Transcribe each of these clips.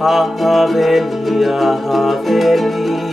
Havelia, Havelilo, Kiko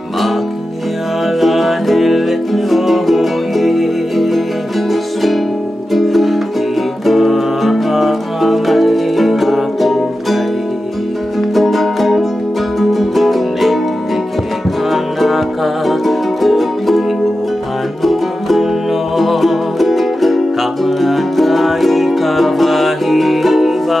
Kama taikavahiva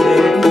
Take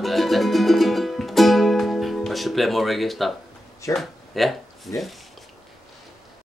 like that. I should play more reggae stuff. Sure. Yeah? Yeah.